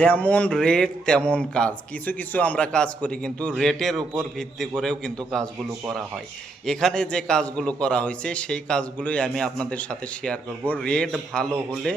যেমন রেট তেমন কাজ। কিছু কিছু আমরা কাজ করি, কিন্তু রেটের উপর ভিত্তি করেও কিন্তু কাজগুলো করা হয়। এখানে যে কাজগুলো করা হয়েছে, সেই কাজগুলোই আমি আপনাদের সাথে শেয়ার করব। রেট ভালো হলে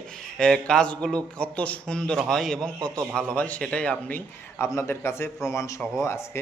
কাজগুলো কত সুন্দর হয় এবং কত ভালো হয়, সেটাই আপনি আপনাদের কাছে প্রমাণ সহ আজকে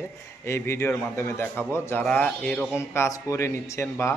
এই ভিডিওর মাধ্যমে দেখাবো। যারা এরকম কাজ করে নিচ্ছেন বা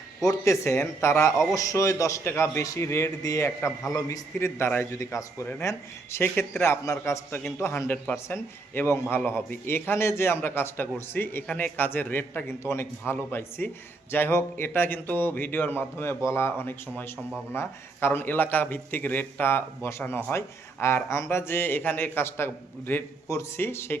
করতেছেন, তারা অবশ্যই দশ টাকা বেশি রেট দিয়ে একটা ভালো মিস্ত্রির দ্বারাই যদি কাজ করে নেন, সেক্ষেত্রে আপনার কাজটা কিন্তু হান্ড্রেড পারসেন্ট এবং ভালো হবে। এখানে যে আমরা কাজটা করছি, এখানে কাজের রেটটা কিন্তু অনেক ভালো পাইছি। যাই হোক এটা কিন্তু ভিডিওর মাধ্যমে বলা অনেক সময় সম্ভব না, কারণ এলাকা ভিত্তিক রেটটা বসানো হয়। আর আমরা যে এখানে কাজটা রেট করছি, সেই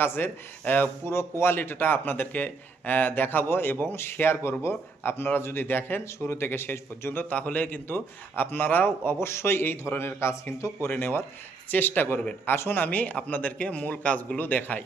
কাজের পুরো কোয়ালিটিটা আপনাদেরকে দেখাবো এবং শেয়ার করব। আপনারা যদি দেখেন, শুরু থেকে শেষ পর্যন্ত, তাহলে কিন্তু আপনারাও অবশ্যই এই ধরনের কাজ কিন্তু করে নেওয়ার চেষ্টা করবেন। আসুন আমি আপনাদেরকে মূল কাজগুলো দেখাই।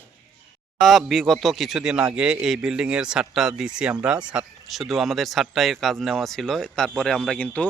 বিগত কিছুদিন আগে এই বিল্ডিংয়ের ছাদটা দিছি আমরা। ছাদ শুধু আমাদের ছাদটায় কাজ নেওয়া ছিল। তারপরে আমরা কিন্তু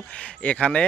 এখানে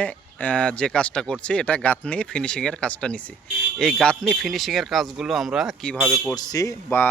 যে কাজটা করছি, এটা গাঁথনি ফিনিশিংয়ের কাজটা নিছি। এই গাঁথনি ফিনিশিংয়ের কাজগুলো আমরা কীভাবে করছি বা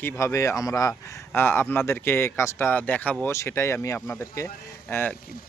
কীভাবে আমরা আপনাদেরকে কাজটা দেখাবো সেটাই আমি আপনাদেরকে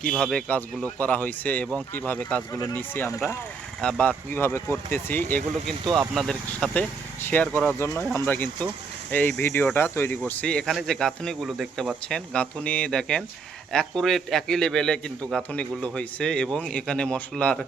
কীভাবে কাজগুলো করা হয়েছে এবং কীভাবে কাজগুলো নিছি আমরা বা কীভাবে করতেছি, এগুলো কিন্তু আপনাদের সাথে শেয়ার করার জন্য আমরা কিন্তু এই ভিডিওটা তৈরি করছি। এখানে যে গাঁথনিগুলো দেখতে পাচ্ছেন, গাঁথনি দেখেন অ্যাকুরেট একই লেভেলে কিন্তু গাঁথনিগুলো হয়েছে এবং এখানে মশলার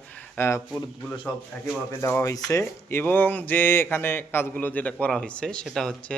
পুরুতগুলো সব একইভাবে দেওয়া হয়েছে এবং যে এখানে কাজগুলো যেটা করা হয়েছে সেটা হচ্ছে,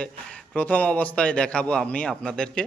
প্রথম অবস্থায় দেখাবো আমি আপনাদেরকে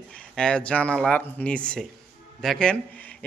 জানালার নিচে। দেখেন,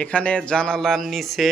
এখানে জানালার নিচে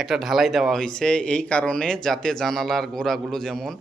একটা ঢালাই দেওয়া হয়েছে। এই কারণে যাতে জানালার গোড়াগুলো যেমন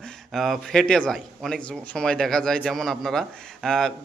ফেটে যায়, অনেক সময় দেখা যায়, যেমন আপনারা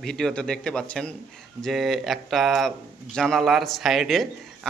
ভিডিওতে দেখতে পাচ্ছেন যে একটা জানালার সাইডে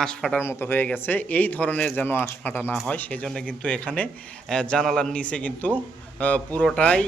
আঁশ ফাটার মতো হয়ে গেছে। এই ধরনের যেন আঁশ ফাটা না হয় সেই জন্য কিন্তু এখানে জানালার নিচে কিন্তু পুরোটাই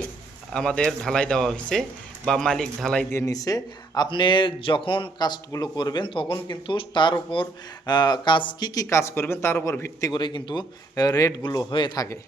আমাদের ঢালাই দেওয়া হয়েছে। বা মালিক ঢালাই দিয়ে নিছে। আপনি যখন কাজগুলো করবেন, তখন কিন্তু তার উপর কাজ, কি কি কাজ করবেন তার উপর ভিত্তি করে কিন্তু রেটগুলো হয়ে থাকে।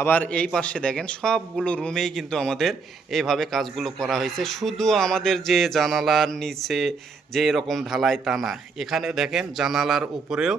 আবার এই পাশে দেখেন, সবগুলো রুমেই কিন্তু আমাদের এইভাবে কাজগুলো করা হয়েছে। শুধু আমাদের যে জানালার নিচে যে এরকম ঢালাই তা না, এখানে দেখেন জানালার উপরেও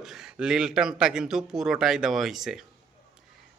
লিলটানটা কিন্তু পুরোটাই দেওয়া হয়েছে।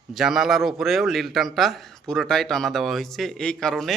জানালার উপরেও লিলটানটা পুরোটাই টানা দেওয়া হয়েছে। এই কারণে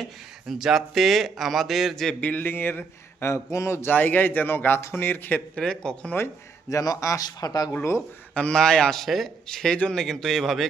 যাতে আমাদের যে বিল্ডিংয়ের কোনো জায়গায় যেন গাঁথনির ক্ষেত্রে কখনোই যেন আঁশ ফাটাগুলো নাই আসে, সেই জন্য কিন্তু এইভাবে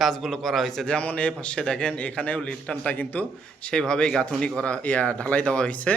কাজগুলো করা হয়েছে। যেমন এই পাশে দেখেন, এখানেও লিলটানটা কিন্তু সেইভাবেই গাঁথনি করা ঢালাই দেওয়া হয়েছে।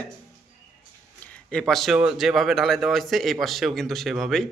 এই পাশেও যেভাবে ঢালাই দেওয়া হয়েছে, এই পাশেও কিন্তু সেভাবেই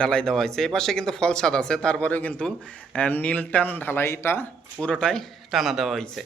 ঢালাই দেওয়া হয়েছে। এই পাশে কিন্তু ফল ছাদ আছে, তারপরেও কিন্তু নীলটান ঢালাইটা পুরোটাই টানা দেওয়া হয়েছে।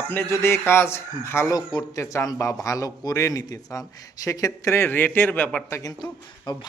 আপনি যদি কাজ ভালো করতে চান বা ভালো করে নিতে চান, সেক্ষেত্রে রেটের ব্যাপারটা কিন্তু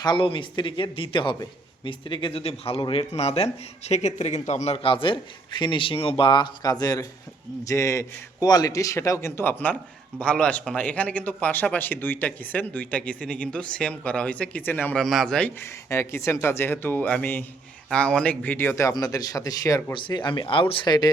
ভালো মিস্ত্রিকে দিতে হবে। মিস্ত্রিকে যদি ভালো রেট না দেন, সেক্ষেত্রে কিন্তু আপনার কাজের ফিনিশিংও বা কাজের যে কোয়ালিটি সেটাও কিন্তু আপনার ভালো আসবে না। এখানে কিন্তু পাশাপাশি দুইটা কিচেন দুইটা কিচেনই কিন্তু সেম করা হয়েছে। কিচেনে আমরা না যাই কিচেনটা যেহেতু আমি অনেক ভিডিওতে আপনাদের সাথে শেয়ার করছি, আমি আউটসাইডে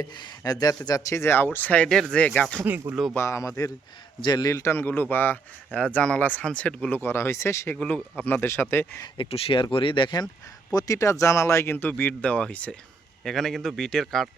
যেতে চাচ্ছি যে আউটসাইডের যে গাঁথনিগুলো বা আমাদের যে লিলটানগুলো বা জানালা সানসেটগুলো করা হয়েছে, সেগুলো আপনাদের সাথে একটু শেয়ার করি। দেখেন, প্রতিটা জানালায় কিন্তু বিট দেওয়া হয়েছে। এখানে কিন্তু বিটের কাঠ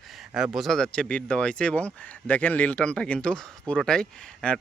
বোঝা যাচ্ছে বিট দেওয়া হয়েছে এবং দেখেন লিলটানটা কিন্তু পুরোটাই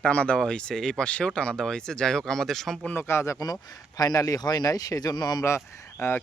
টানা দেওয়া হয়েছে। এই পাশেও টানা দেওয়া হয়েছে। যাই হোক, আমাদের সম্পূর্ণ কাজ এখনও ফাইনালি হয় নাই। সেই জন্য আমরা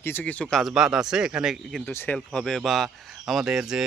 কিছু কিছু কাজ বাদ আছে। এখানে কিন্তু সেলফ হবে বা আমাদের যে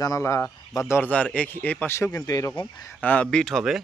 জানালা বা দরজার এই পাশেও কিন্তু এরকম বিট হবে,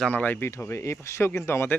জানালায় বিট হবে। এই পাশেও কিন্তু আমাদের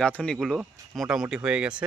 গাঁথনিগুলো মোটামুটি হয়ে গেছে।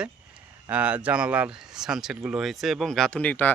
জানালার সানসেটগুলো হয়েছে এবং গাঁথনিটা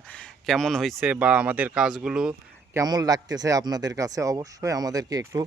কেমন হয়েছে বা আমাদের কাজগুলো কেমন লাগতেছে আপনাদের কাছে অবশ্যই আমাদেরকে একটু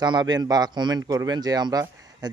জানাবেন বা কমেন্ট করবেন যে আমরা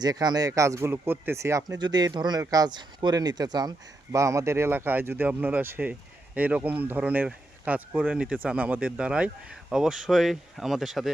যেখানে কাজগুলো করতেছি, আপনি যদি এই ধরনের কাজ করে নিতে চান বা আমাদের এলাকায় যদি আপনারা সেই এইরকম ধরনের কাজ করে নিতে চান আমাদের দ্বারাই, অবশ্যই আমাদের সাথে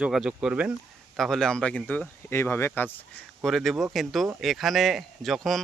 যোগাযোগ করবেন। তাহলে আমরা কিন্তু এইভাবে কাজ করে দেব। কিন্তু এখানে যখন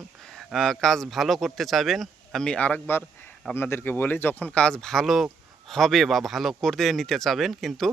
কাজ ভালো করতে চাইবেন, আমি আরেকবার আপনাদেরকে বলি, যখন কাজ ভালো হবে বা ভালো করতে নিতে চাবেন, কিন্তু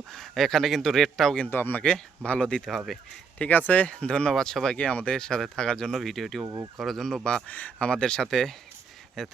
এখানে কিন্তু রেটটাও কিন্তু আপনাকে ভালো দিতে হবে। ঠিক আছে? ধন্যবাদ সবাইকে আমাদের সাথে থাকার জন্য, ভিডিওটি উপভোগ করার জন্য বা আমাদের সাথে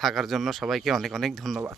থাকার জন্য সবাইকে অনেক অনেক ধন্যবাদ।